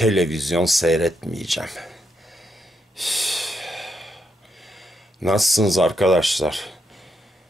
televizyon seyretmeyeceğim. Nasılsınız arkadaşlar?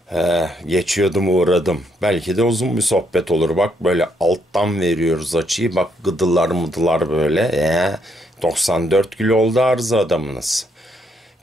He, geçiyordum uğradım. Belki de uzun bir sohbet olur. Bak böyle alttan veriyoruz açıyı. Bak gıdılar mıdılar böyle. Ee, 94 kilo oldu arıza adamınız.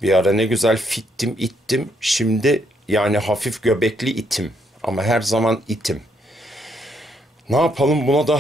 Bir ara ne güzel fittim ittim. Şimdi yani hafif göbekli itim. Ama her zaman itim. Ne yapalım buna da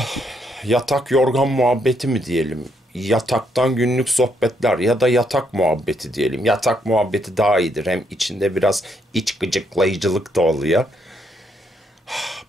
yatak yorgan muhabbeti mi diyelim? Yataktan günlük sohbetler ya da yatak muhabbeti diyelim. Yatak muhabbeti daha iyidir. Hem içinde biraz iç gıcıklayıcılık da oluyor.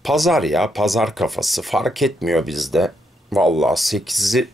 Pazar ya pazar kafası fark etmiyor bizde. Vallahi 8'i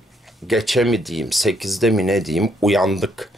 geçe mi diyeyim 8'de mi ne diyeyim uyandık.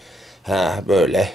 Ha böyle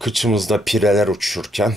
kıçımızda pireler uçuşurken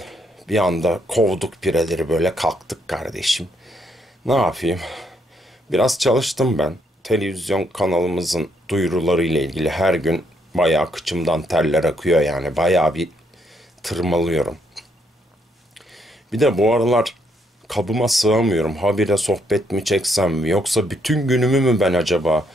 bir anda kovduk pireleri böyle kalktık kardeşim. Ne yapayım? Biraz çalıştım ben. Televizyon kanalımızın duyuruları ile ilgili her gün bayağı kıçımdan terler akıyor yani. Bayağı bir tırmalıyorum. Bir de bu aralar kabıma sığamıyorum. Habire sohbet mi çeksem mi yoksa bütün günümü mü ben acaba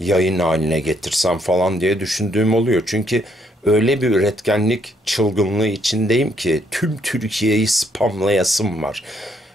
yayın haline getirsem falan diye düşündüğüm oluyor. Çünkü öyle bir üretkenlik çılgınlığı içindeyim ki tüm Türkiye'yi spamlayasım var.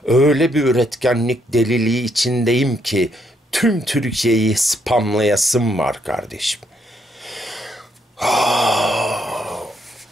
Öyle bir üretkenlik deliliği içindeyim ki tüm Türkiye'yi spamlayasım var kardeşim.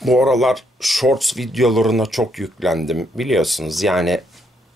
Bu aralar shorts videolarına çok yüklendim biliyorsunuz yani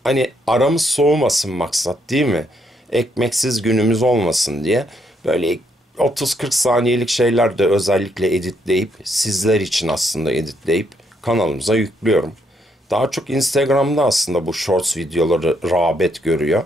hani aramız soğumasın maksat değil mi? Ekmeksiz günümüz olmasın diye böyle 30-40 saniyelik şeyler de özellikle editleyip sizler için aslında editleyip kanalımıza yüklüyorum. Daha çok Instagram'da aslında bu shorts videoları rağbet görüyor.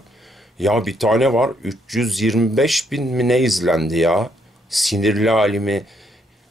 Ya bir tane var 325 bin mi ne izlendi ya. Sinirli halimi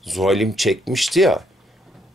Zuhal'im çekmişti ya.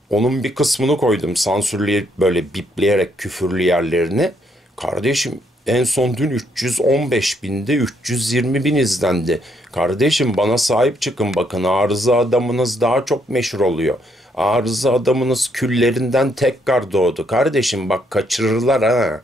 Onun bir kısmını koydum sansürleyip böyle bipleyerek küfürlü yerlerini. Kardeşim en son dün 315 binde 320 bin izlendi. Kardeşim bana sahip çıkın bakın arıza adamınız daha çok meşhur oluyor. Arıza adamınız küllerinden tekrar doğdu. Kardeşim bak kaçırırlar ha.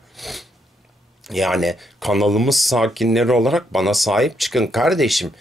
Yani kanalımız sakinleri olarak bana sahip çıkın kardeşim.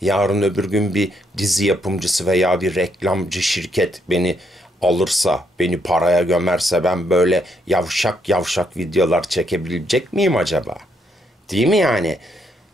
Yarın öbür gün bir dizi yapımcısı veya bir reklamcı şirket beni alırsa, beni paraya gömerse ben böyle yavşak yavşak videolar çekebilecek miyim acaba? Değil mi yani?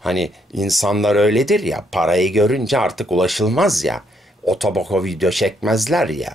Hani insanlar öyledir ya, parayı görünce artık ulaşılmaz ya. Otoboko video çekmezler ya.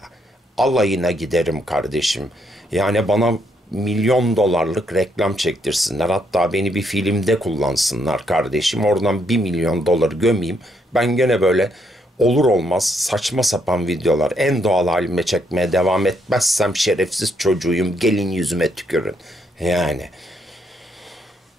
Alayına giderim kardeşim. Yani bana milyon dolarlık reklam çektirsinler. Hatta beni bir filmde kullansınlar kardeşim. Oradan bir milyon dolar gömeyim. Ben gene böyle olur olmaz saçma sapan videolar en doğal halime çekmeye devam etmezsem şerefsiz çocuğuyum. Gelin yüzüme tükürün. Yani.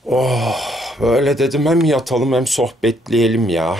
Oh böyle dedim hem yatalım hem sohbetleyelim ya.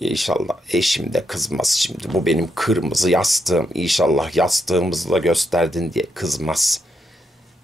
İnşallah eşim de kızmaz şimdi. Bu benim kırmızı yastığım. İnşallah yastığımızı da gösterdin diye kızmaz.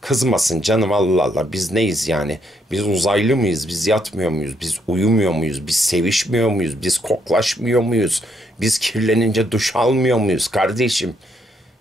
Kızmasın canım Allah Allah. Biz neyiz yani? Biz uzaylı mıyız? Biz yatmıyor muyuz? Biz uyumuyor muyuz? Biz sevişmiyor muyuz? Biz koklaşmıyor muyuz? Biz kirlenince duş almıyor muyuz kardeşim?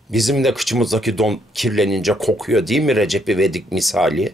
Bizim de kıçımızdaki don kirlenince kokuyor değil mi Recep İvedik misali?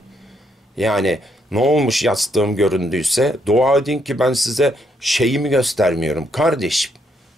Yani ne olmuş yastığım göründüyse dua edin ki ben size şeyimi göstermiyorum kardeşim.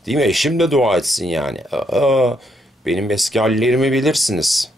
Değil mi? Eşim de dua etsin yani. Aa, benim eski hallerimi bilirsiniz.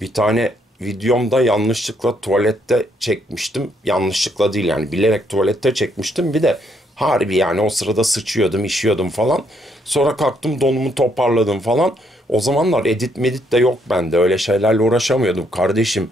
Bir tane videomda yanlışlıkla tuvalette çekmiştim. Yanlışlıkla değil yani bilerek tuvalette çekmiştim. Bir de harbi yani o sırada sıçıyordum, işiyordum falan. Sonra kalktım donumu toparladım falan. O zamanlar edit medit de yok bende. Öyle şeylerle uğraşamıyordum kardeşim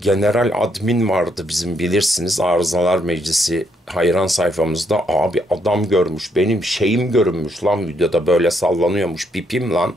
general admin vardı bizim bilirsiniz Arızalar Meclisi hayran sayfamızda abi adam görmüş benim şeyim görünmüş lan videoda böyle sallanıyormuş bipim lan.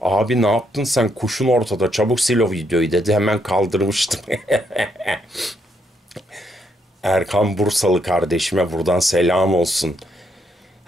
Abi ne yaptın sen kuşun ortada çabuk sil o videoyu dedi hemen kaldırmıştım. Erkan Bursalı kardeşime buradan selam olsun.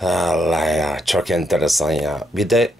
Allah ya çok enteresan ya. Bir de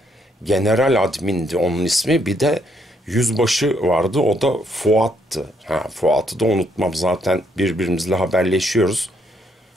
general admindi onun ismi bir de yüzbaşı vardı. O da Fuat'tı. Ha, Fuat'ı da unutmam. Zaten birbirimizle haberleşiyoruz.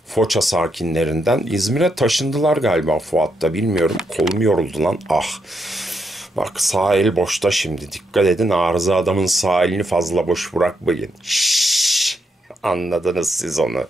Foça sakinlerinden. İzmir'e taşındılar galiba Fuat'ta. Bilmiyorum. Kolum yoruldu lan. Ah. Bak sağ el boşta şimdi. Dikkat edin arıza adamın sağ elini fazla boş bırakmayın. Şşş. Anladınız siz onu.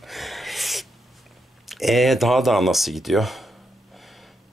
Ee daha daha nasıl gidiyor?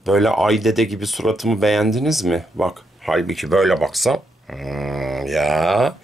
Böyle ay dede gibi suratımı beğendiniz mi? Bak halbuki böyle baksam. Hmm, ya.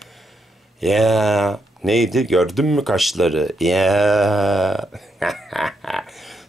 Ya. Neydi gördün mü kaşları? Ya.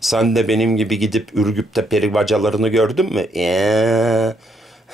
Sen de benim gibi gidip Ürgüp'te peri bacalarını gördün mü? Ya.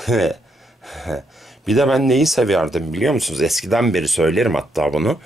Bir de ben neyi severdim biliyor musunuz? Eskiden beri söylerim hatta bunu.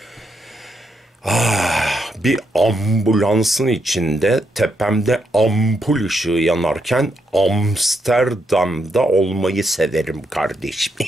Ah, bir ambulansın içinde tepemde ampul ışığı yanarken Amsterdam'da olmayı severim kardeşim.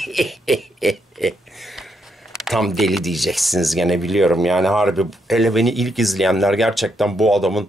Tam deli diyeceksiniz gene biliyorum. Yani harbi hele beni ilk izleyenler gerçekten bu adamın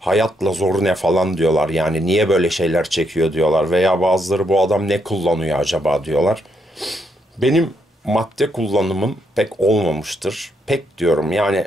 hayatla zoru ne falan diyorlar. Yani niye böyle şeyler çekiyor diyorlar. Veya bazıları bu adam ne kullanıyor acaba diyorlar. Benim madde kullanımım pek olmamıştır. Pek diyorum yani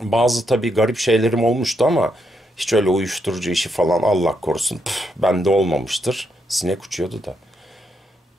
bazı tabii garip şeylerim olmuştu ama hiç öyle uyuşturucu işi falan Allah korusun püf, bende olmamıştır. Sinek uçuyordu da.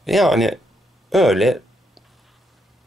Yani öyle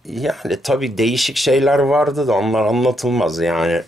yani tabii değişik şeyler vardı da onlar anlatılmaz yani.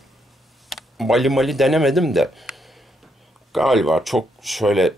Bali mali denemedim de galiba çok şöyle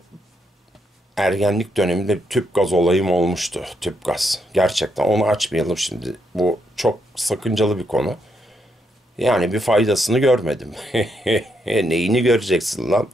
ergenlik döneminde tüp gaz olayım olmuştu. Tüp gaz. Gerçekten onu açmayalım şimdi. Bu çok sakıncalı bir konu. Yani bir faydasını görmedim. Neyini göreceksin lan?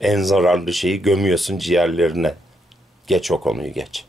En zararlı şeyi gömüyorsun ciğerlerine. Geç o konuyu geç.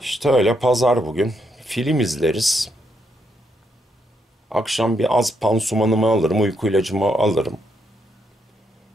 İşte öyle pazar bugün. Film izleriz. Akşam bir az pansumanımı alırım, uyku ilacımı alırım.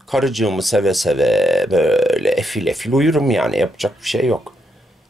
Karıcığımı seve seve böyle efil efil uyurum yani yapacak bir şey yok.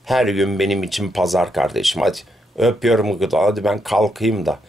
Her gün benim için pazar kardeşim hadi öpüyorum gıda hadi ben kalkayım da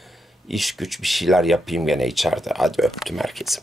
iş güç bir şeyler yapayım gene içeride hadi öptüm herkesi.